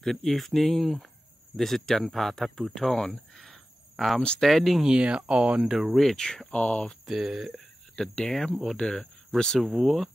Good evening. This is Janpha Tatputon. I'm standing here on the ridge of the the dam or the reservoir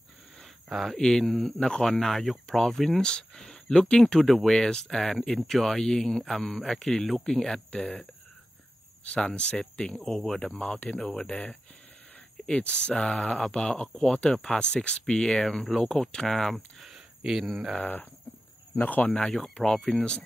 uh, in Nakhon Nayok province, looking to the west and enjoying. I'm actually looking at the sun setting over the mountain over there. It's uh, about a quarter past 6 p.m. local time in uh, Nakhon Nayok province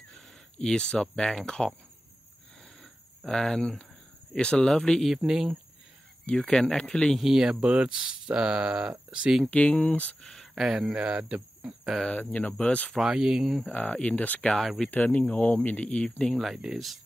east of Bangkok. And it's a lovely evening. You can actually hear birds uh, singing and uh, the uh, you know birds flying uh, in the sky returning home in the evening like this.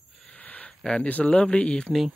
And it's a lovely evening.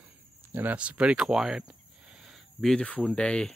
Know it's very quiet. Beautiful day.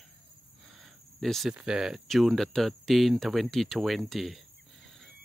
This is the June the 13th 2020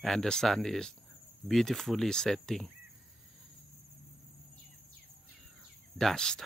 and the sun is beautifully setting. Dust.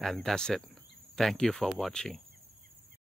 And that's it. Thank you for watching